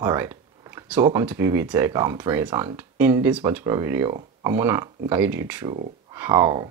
Alright, so welcome to PB Tech, I'm Prince and in this particular video, I'm gonna guide you through how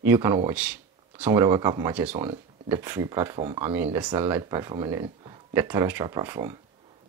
you can watch some of the World Cup matches on the free platform, I mean the satellite platform and then the terrestrial platform.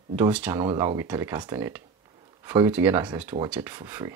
Those channels that will be telecasting it for you to get access to watch it for free.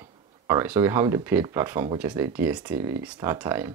Alright, so we have the paid platform which is the DSTV, StarTime,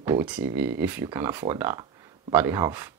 GoTV if you can afford that. But you have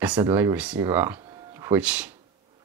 a satellite receiver which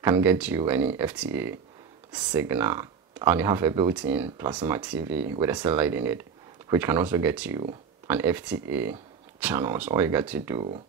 can get you any FTA signal and you have a built-in plasma TV with a satellite in it which can also get you an FTA channels. All you got to do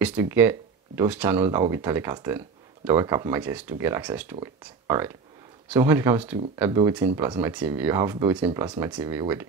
is to get those channels that will be telecasting the World Cup matches to get access to it. Alright. So when it comes to a built-in plasma TV, you have built-in plasma TV with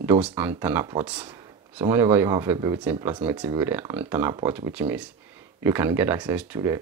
those antenna ports. So whenever you have a built-in plasma TV with an antenna port, which means you can get access to the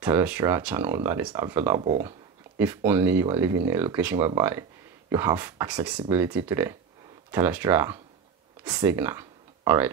terrestrial channel that is available if only you are living in a location whereby you have accessibility to the terrestrial signal. Alright,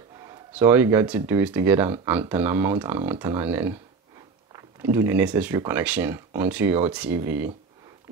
so all you got to do is to get an antenna, mount an antenna, and then do the necessary connection onto your TV,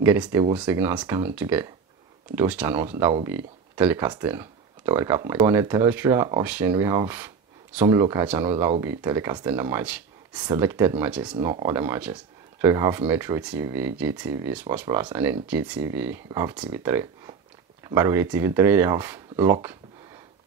get a stable signal scan to get those channels that will be telecasting the World Cup match. On the terrestrial option, we have some local channels that will be telecasting the match selected matches, not all the matches. So you have Metro TV, GTV, Sports Plus, and then GTV, you have TV3. But with the TV3, they have lock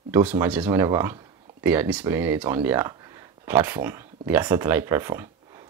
those matches whenever they are displaying it on their platform, their satellite platform.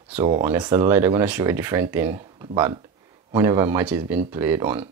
So on the satellite, they're going to show a different thing, but whenever a match is being played on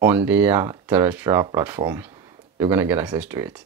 on their terrestrial platform, you're going to get access to it.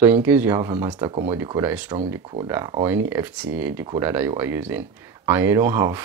So in case you have a master decoder, a strong decoder, or any FTA decoder that you are using, and you don't have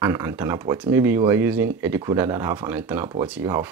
an antenna port, maybe you are using a decoder that have an antenna port, you have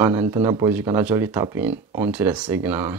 an antenna port, you can actually tap in onto the signal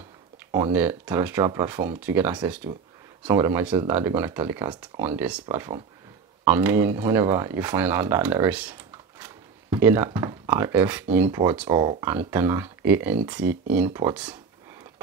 on the terrestrial platform to get access to some of the matches that they're going to telecast on this platform. I mean, whenever you find out that there is either RF inputs or antenna ANT inputs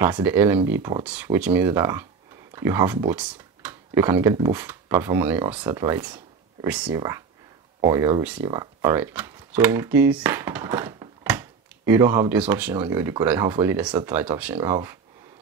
plus the LNB ports, which means that you have both. You can get both platform on your satellite receiver or your receiver. Alright. So in case you don't have this option on your decoder, you have only the satellite option. You have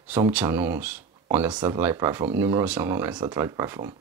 some channels on the satellite platform, numerous channels on the satellite platform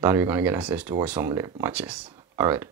that you're gonna get access to watch some of the matches. Alright.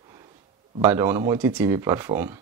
But on a multi-TV platform,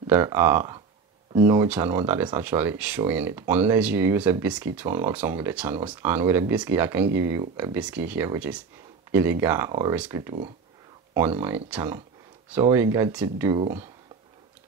there are no channel that is actually showing it unless you use a BISS key to unlock some of the channels. And with a BISS key i can give you a BISS key here which is illegal or to on my channel. So all you got to do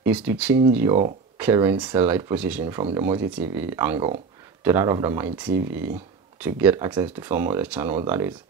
is to change your current satellite position from the multi-tv angle to that of the my tv to get access to some of the channels that is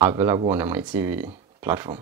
available on the my tv platform.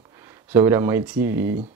So with the my tv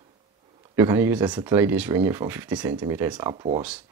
you can use a satellite dish ranging from 50 centimeters upwards.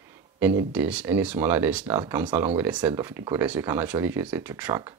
Any dish, any smaller dish that comes along with a set of decoders, you can actually use it to track.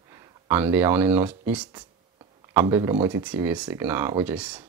And they are on the northeast above the multi-TV signal, which is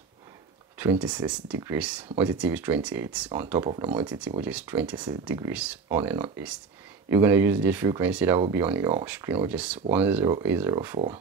26 degrees. Multi-TV is 28 on top of the multi-TV, which is 26 degrees on the northeast. You're going to use this frequency that will be on your screen, which is 10804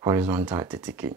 horizontal 30K.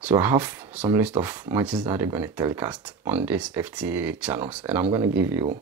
So I have some list of matches that they're going to telecast on these FTA channels and I'm going to give you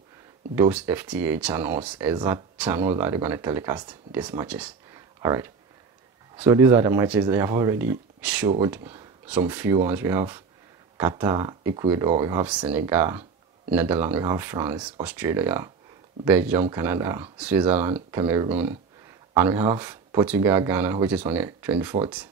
those FTA channels, exact channels that they're going to telecast these matches. Alright, so these are the matches they have already showed some few ones. We have Qatar, Ecuador, we have Senegal, Netherlands, we have France, Australia, Belgium, Canada, Switzerland, Cameroon, and we have Portugal, Ghana, which is on the 24th.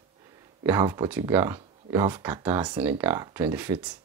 We have Portugal, we have Qatar, Senegal, 25th.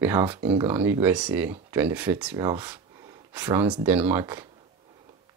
We have England, USA, 25th. We have France, Denmark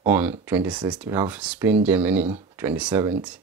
on 26th. We have Spain, Germany, 27th.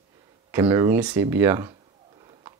Cameroon, Serbia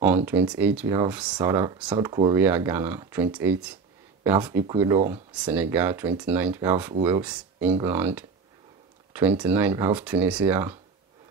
on 28th. We have South, South Korea, Ghana, 28th. We have Ecuador, Senegal, 29th. We have Wales, England, 29th. We have Tunisia,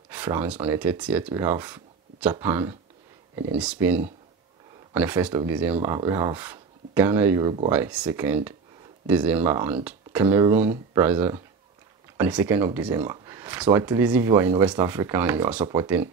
France on the 30th. We have Japan and then Spain on the 1st of December, we have Ghana, Uruguay, 2nd December, and Cameroon, Brazil on the 2nd of December. So at least if you are in West Africa and you are supporting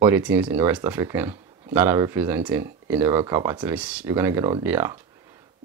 all the teams in the West Africa, that are representing in the World Cup. At least you're gonna get all their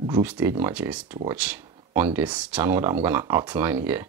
group stage matches to watch on this channel that I'm gonna outline here.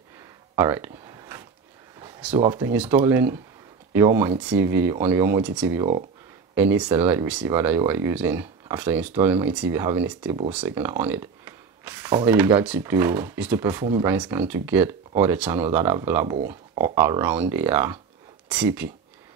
All right. So after installing your My TV on your Multi TV or any satellite receiver that you are using, after installing my TV having a stable signal on it, all you got to do is to perform blind scan to get all the channels that are available around the TP.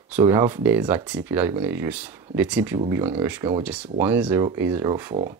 So we have the exact TP that you're going to use. The TP will be on your screen, which is 10804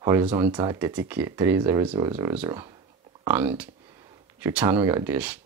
horizontal 30K 30000. And you channel your dish.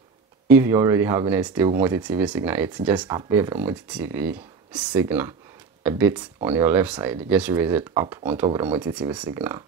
If you're already have a stable multi-TV signal, it's just above the multi-TV signal a bit on your left side. Just raise it up on top of the multi-TV signal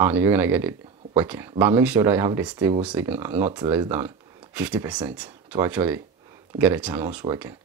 and you're gonna get it working. But make sure that you have the stable signal, not less than 50% to actually get the channels working.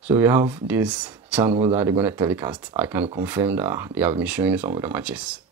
So we have this channel that they're to telecast. I can confirm that they have been showing some of the matches.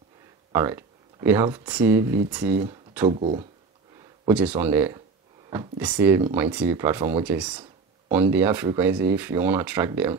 All right. We have TVT Togo, which is on the, the same My TV platform, which is on their frequency if you want to track them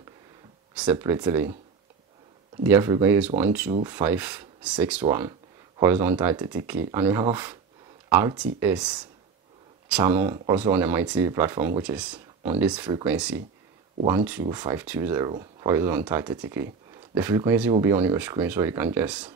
separately. Their frequency is 12561 horizontal 30K. And we have RTS channel also on the My TV platform, which is on this frequency 12520 horizontal 30k. The frequency will be on your screen so you can just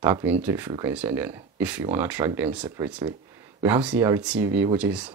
tap into the frequency and then if you want to track them separately. We have CRTV which is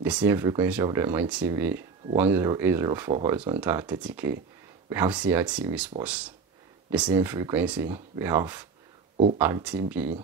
the same frequency of the My TV 10804 horizontal 30k. We have CRTV Sports, the same frequency. We have ORTB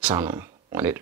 channel on it.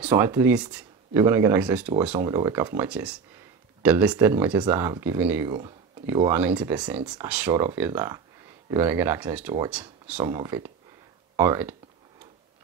So at least you're gonna get access to watch some of the World Cup matches the listed matches I have given you, you are 90% assured of it that you're to get access to watch some of it. Alright,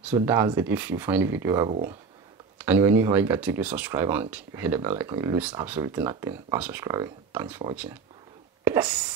so that's it if you find the video helpful. And when you got to do subscribe and you hit the bell icon, you lose absolutely nothing by subscribing. Thanks for watching. Yes.